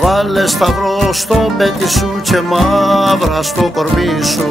Βάλε σταυρό στο πέτι σου και μαύρα στο κορμί σου.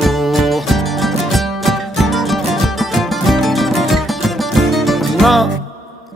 Να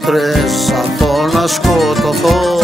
τρεζαθώ να σκοτωθώ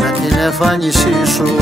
με την εμφάνισή σου.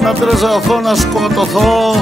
Να τρεζαθώ να σκοτωθώ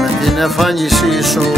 με την εμφάνισή σου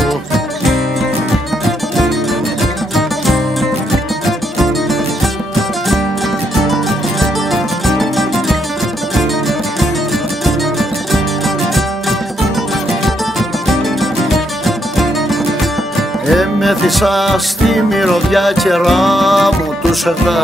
Έμεθυσα στη μυρωδιά κερά μου τους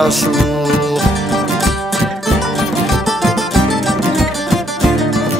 σου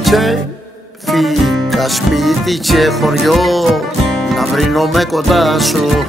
και φύγα σπίτι και χωριό να βρίνω με κοντά σου.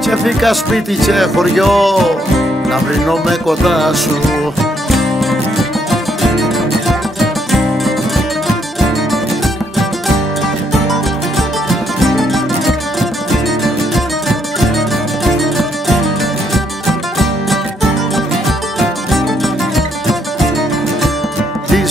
Και φύγα σπίτι και χωριό να βρίνω με κοντά σου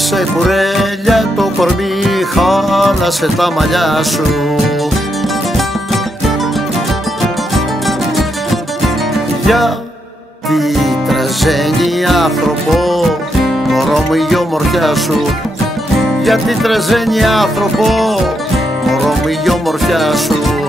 σε κουρέλια το κορμί χάλασε τα μαλλιά σου. Γιατί τραζένει άνθρωπο μωρό μου η ομορφιά σου. Γιατί τραζένει άνθρωπο μωρό μου η ομορφιά σου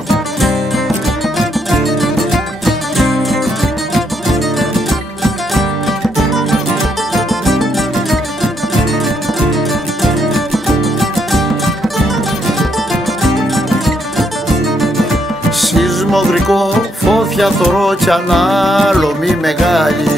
σεισμοδρικό φώθια θωρώ κι ανάλομη μεγάλη.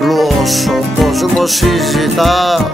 Όλος ο κόσμος συζητά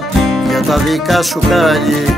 για τα δικά σου κάλλη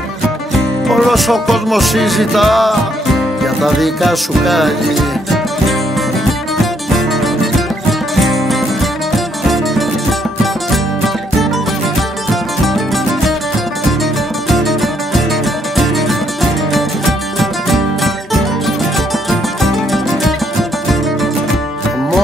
Όλος ο κόσμος συζητά για τα δικά σου κάλλη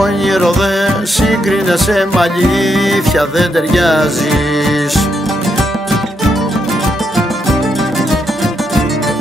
όνειρο δεν σύγκρινεσαι με αλήθεια δεν ταιριάζεις.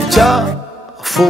Κι αφού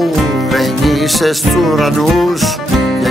δεν είσαι στους ουρανούς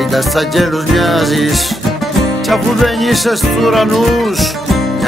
για στα αγγέλους μοιάζεις. Κι αφού δεν είσαι στους ουρανούς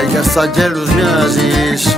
για στα αγγέλους μοιάζεις